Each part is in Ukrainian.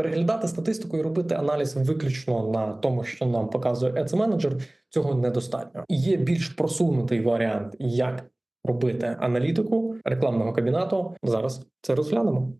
Переглядати статистику і робити аналіз виключно на тому, що нам показує Ads Manager, цього недостатньо. Є більш просунутий варіант, як робити аналітику рекламного кабінету. Зараз це розглянемо.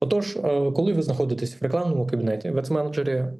Отож, е, коли ви знаходитесь в рекламному кабінеті в Ads Manager,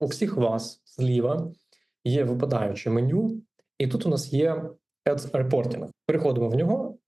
у всіх вас зліва є випадаюче меню, і тут у нас є Ads Reporting. Переходимо в нього.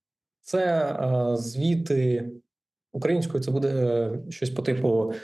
Це е, звіти українською, це буде щось по типу е,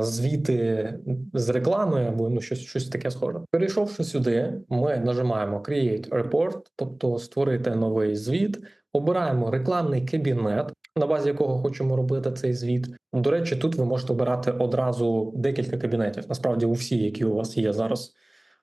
звіти з реклами або ну щось, щось таке схоже. Перейшовши сюди, ми нажимаємо Create Report, тобто створити новий звіт. Обираємо рекламний кабінет, на базі якого хочемо робити цей звіт. До речі, тут ви можете обирати одразу декілька кабінетів. Насправді, у всі, які у вас є зараз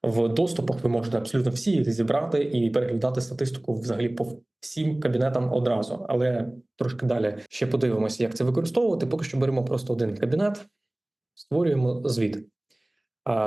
в доступах, ви можете абсолютно всі їх зібрати і переглядати статистику взагалі по всім кабінетам одразу. Але трошки далі ще подивимося, як це використовувати. Поки що беремо просто один кабінет, створюємо звіт.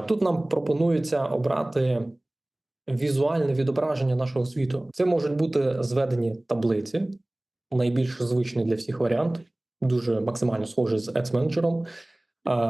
Тут нам пропонується обрати візуальне відображення нашого звіту. Це можуть бути зведені таблиці, найбільш звичний для всіх варіант, дуже максимально схожий з Ads Manager.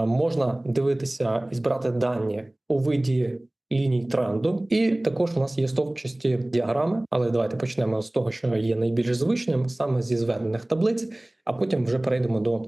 Можна дивитися і збирати дані у виді ліній тренду, і також у нас є стовпчасті діаграми. Але давайте почнемо з того, що є найбільш звичним, саме зі зведених таблиць, а потім вже перейдемо до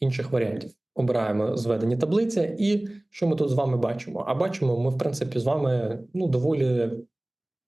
інших варіантів. Обираємо зведені таблиці, і що ми тут з вами бачимо? А бачимо, ми в принципі з вами ну доволі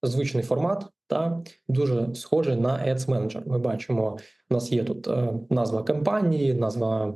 звичний формат, та дуже схожий на Ads Manager. Ми бачимо, у нас є тут е, назва кампанії, назва е,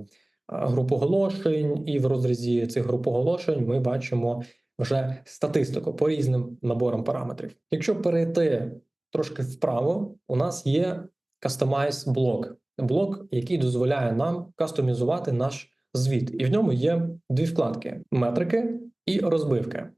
груп оголошень, і в розрізі цих груп оголошень ми бачимо вже статистику по різним наборам параметрів. Якщо перейти трошки вправо, у нас є Customize блок, блок, який дозволяє нам кастомізувати наш звіт, і в ньому є дві вкладки: метрики і розбивки.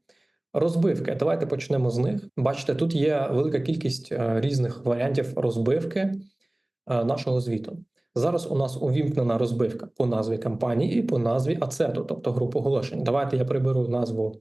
Розбивки. Давайте почнемо з них. Бачите, тут є велика кількість е, різних варіантів розбивки е, нашого звіту. Зараз у нас увімкнена розбивка по назві компанії і по назві ацету, тобто групу оголошень. Давайте я приберу назву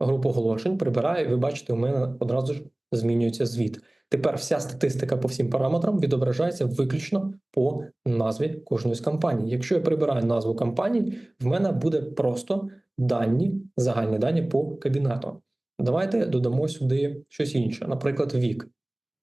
групу оголошень, прибираю, і ви бачите, у мене одразу ж змінюється звіт. Тепер вся статистика по всім параметрам відображається виключно по назві кожної з компаній. Якщо я прибираю назву компанії, в мене буде просто дані, загальні дані по кабінету. Давайте додамо сюди щось інше, наприклад, вік.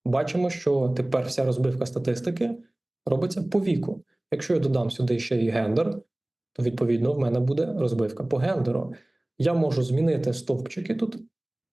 Бачимо, що тепер вся розбивка статистики робиться по віку. Якщо я додам сюди ще і гендер, то відповідно в мене буде розбивка по гендеру. Я можу змінити стовпчики тут,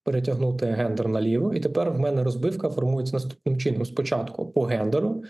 перетягнути гендер наліво, і тепер в мене розбивка формується наступним чином: спочатку по гендеру,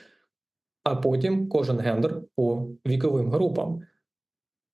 а потім кожен гендер по віковим групам.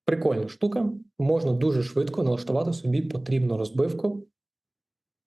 Прикольна штука, можна дуже швидко налаштувати собі потрібну розбивку,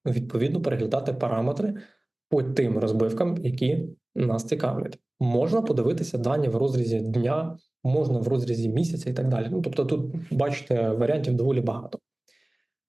відповідно, переглядати параметри по тим розбивкам, які нас цікавлять. Можна подивитися дані в розрізі дня, можна в розрізі місяця і так далі. Ну, тобто, тут бачите, варіантів доволі багато.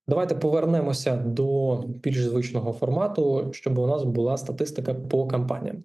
Давайте повернемося до більш звичного формату, щоб у нас була статистика по кампаніям.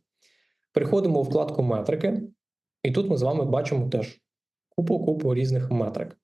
Переходимо у вкладку метрики, і тут ми з вами бачимо теж купу-купу різних метрик.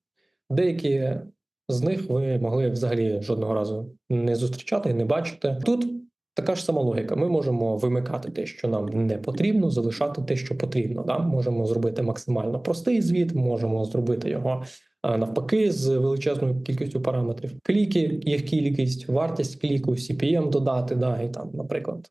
Деякі з них ви могли взагалі жодного разу не зустрічати і не бачити. Тут така ж сама логіка. Ми можемо вимикати те, що нам не потрібно, залишати те, що потрібно. Да? Можемо зробити максимально простий звіт, можемо зробити його навпаки з величезною кількістю параметрів. Кліки, їх кількість, вартість кліку, CPM додати, да, і там, наприклад,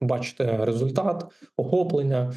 бачите результат, охоплення,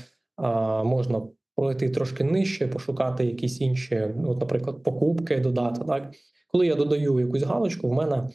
можна пройти трошки нижче, пошукати якісь інші, от, наприклад, покупки додати. Так, коли я додаю якусь галочку, в мене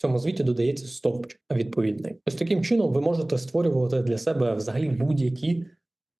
цьому звіті додається стовпчик відповідний. Ось таким чином ви можете створювати для себе взагалі будь-які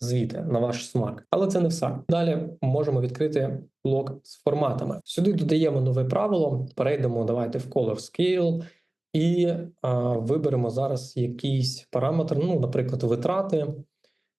звіти на ваш смак, але це не все. Далі можемо відкрити блок з форматами. Сюди додаємо нове правило. Перейдемо. Давайте в Color Scale і а, виберемо зараз якийсь параметр. Ну, наприклад, витрати.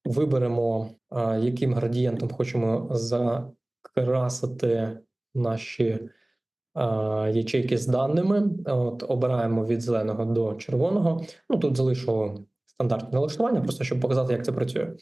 Виберемо, а, яким градієнтом хочемо закрасити наші ячейки з даними. От Обираємо від зеленого до червоного. Ну тут залишу стандартне налаштування, просто щоб показати, як це працює.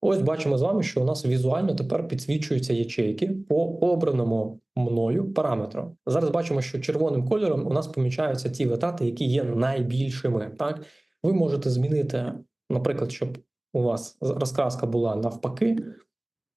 Ось бачимо з вами, що у нас візуально тепер підсвічуються ячейки по обраному мною параметру. Зараз бачимо, що червоним кольором у нас помічаються ті витрати, які є найбільшими. Так, ви можете змінити, наприклад, щоб у вас розкраска була навпаки,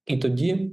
і тоді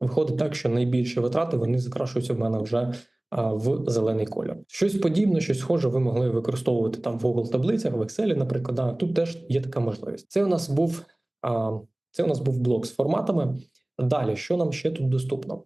виходить так, що найбільші витрати вони закрашуються в мене вже в зелений колір. Щось подібне, щось схоже, ви могли використовувати там в Google таблицях, в Excel, наприклад. Да, тут теж є така можливість. Це у нас був це у нас був блок з форматами. Далі, що нам ще тут доступно?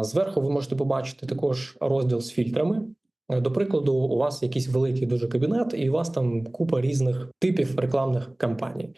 Зверху ви можете побачити також розділ з фільтрами. До прикладу, у вас якийсь великий дуже кабінет, і у вас там купа різних типів рекламних кампаній.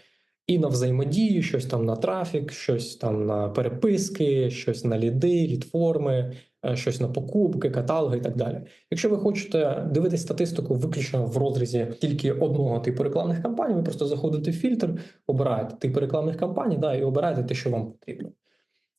І на взаємодію, щось там на трафік, щось там на переписки, щось на ліди, лідформи, е, щось на покупки, каталоги і так далі. Якщо ви хочете дивитися статистику виключно в розрізі тільки одного типу рекламних кампаній, ви просто заходите в фільтр, обираєте типи рекламних кампаній, да, і обираєте те, що вам потрібно.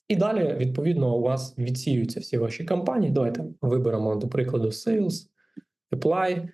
І далі, відповідно, у вас відсіюються всі ваші кампанії. Давайте виберемо, до прикладу, Sales, Apply.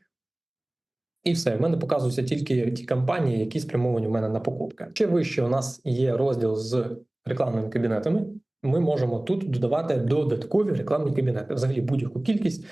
І все, в мене показуються тільки ті кампанії, які спрямовані в мене на покупки. Ще вище у нас є розділ з рекламними кабінетами. Ми можемо тут додавати додаткові рекламні кабінети, взагалі будь-яку кількість.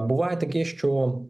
Буває таке, що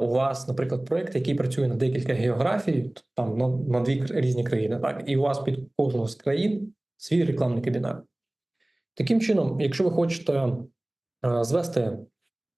у вас, наприклад, проект, який працює на декілька географій, там на, на дві різні країни, так, і у вас під кожну з країн свій рекламний кабінет. Таким чином, якщо ви хочете звести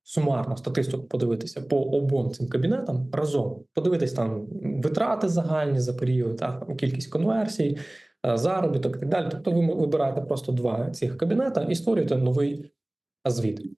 сумарно статистику подивитися по обом цим кабінетам разом, подивитись там витрати загальні за період, так, кількість конверсій, е, заробіток і так далі. Тобто ви вибираєте просто два цих кабінета і створюєте новий звіт.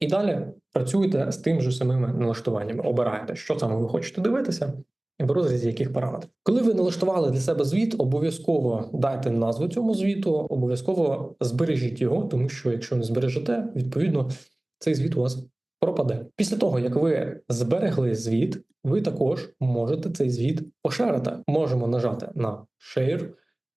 І далі працюєте з тим же самими налаштуваннями. Обираєте, що саме ви хочете дивитися, і в розрізі яких параметрів. Коли ви налаштували для себе звіт, обов'язково дайте назву цьому звіту, обов'язково збережіть його, тому що якщо не збережете, відповідно цей звіт у вас пропаде. Після того, як ви зберегли звіт, ви також можете цей звіт поширити. Можемо нажати на Share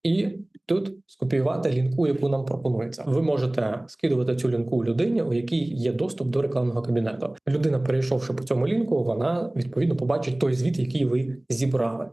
і тут скопіювати лінку, яку нам пропонується. Ви можете скидувати цю лінку людині, у якій є доступ до рекламного кабінету. Людина, перейшовши по цьому лінку, вона відповідно побачить той звіт, який ви зібрали,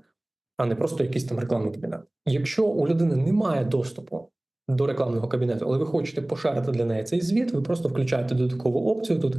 а не просто якийсь там рекламний кабінет. Якщо у людини немає доступу до рекламного кабінету, але ви хочете поширити для неї цей звіт, ви просто включаєте додаткову опцію тут.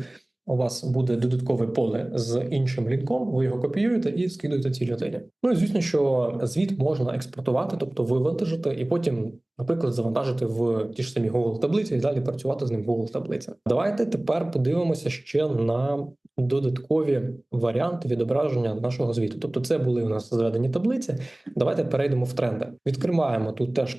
У вас буде додаткове поле з іншим лінком, ви його копіюєте і скидуєте цій людині. Ну і звісно, що звіт можна експортувати, тобто вивантажити, і потім, наприклад, завантажити в ті ж самі Google таблиці і далі працювати з ним в Google таблицях. Давайте тепер подивимося ще на додаткові варіанти відображення нашого звіту. Тобто, це були у нас зведені таблиці. Давайте перейдемо в тренди. Відкриваємо тут теж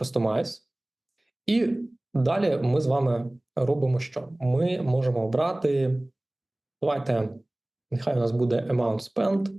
Customize. І далі ми з вами робимо що? Ми можемо обрати. Давайте, нехай у нас буде amount spent,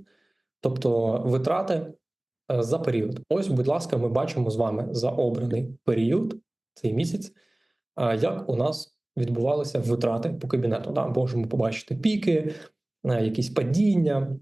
тобто витрати е, за період. Ось, будь ласка, ми бачимо з вами за обраний період, цей місяць, е, як у нас відбувалися витрати по кабінету. Да? Можемо побачити піки, е, якісь падіння.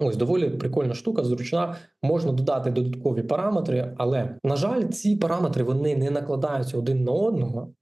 Ось доволі прикольна штука, зручна. Можна додати додаткові параметри, але, на жаль, ці параметри вони не накладаються один на одного.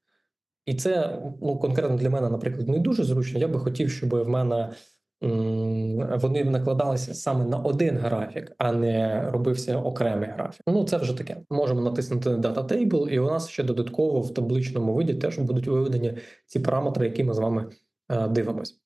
І це ну конкретно для мене, наприклад, не дуже зручно. Я би хотів, щоб в мене вони накладалися саме на один графік, а не робився окремий графік. Ну це вже таке. Можемо натиснути Data Table, і у нас ще додатково в табличному виді теж будуть виведені ці параметри, які ми з вами е, дивимось.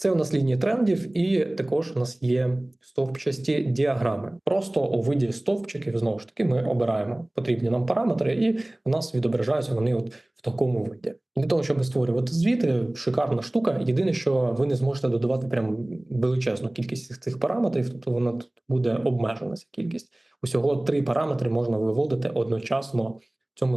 Це у нас лінії трендів, і також у нас є стовпчасті діаграми. Просто у виді стовпчиків знову ж таки ми обираємо потрібні нам параметри, і у нас відображаються вони от в такому виді. Для того, щоб створювати звіти, шикарна штука. Єдине, що ви не зможете додавати прям величезну кількість цих параметрів, тобто вона тут буде обмежена ця кількість. Усього три параметри можна виводити одночасно цьому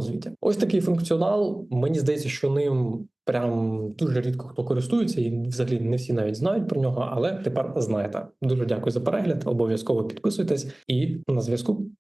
звіті. Ось такий функціонал. Мені здається, що ним прям дуже рідко хто користується, і взагалі не всі навіть знають про нього, але тепер знаєте. Дуже дякую за перегляд. Обов'язково підписуйтесь і на зв'язку.